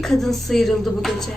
kadın sıyrıldı bu gece.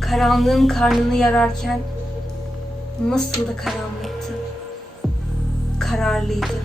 Karanlığın karnını yararken nasıl da karanlıktı. Kararlıydı.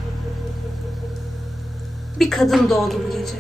Bir kadın doğdu bu gece.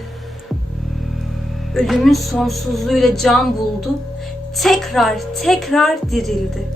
Ölümün sonsuzluğuyla can buldu. Tekrar tekrar dirildi.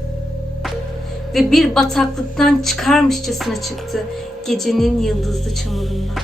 Ve bir bataklıktan çıkarmışçasına çıktı gecenin yıldızlı çamurundan.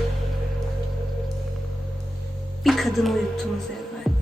Bir kadın uyuttunuz evvel.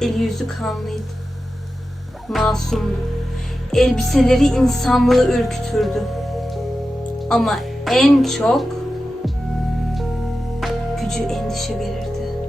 Eli yüzü kanlıydı. Masumdu. Elbiseleri insanlığı ürkütürdü. Ama en çok gücü endişe verirdi.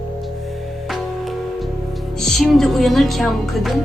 Şimdi uyanırken bu kadın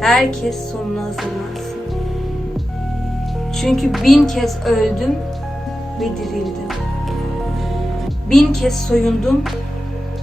herkes sonuna hazırlansın. Çünkü bin kez öldüm ve dirildim. Bin kez soyundum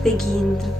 ve giyindim.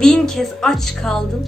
Bin kez aç kaldım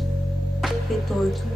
ve doydum.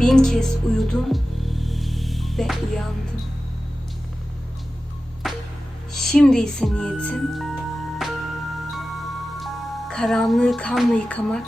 Bin kez uyudum ve uyandım. Şimdi ise niyetim karanlığı kanla yıkamak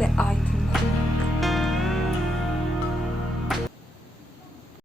ve aydınlatmak.